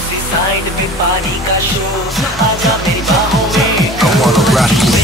side, the big body got shoes. I got many bahoos. Wanna rap you.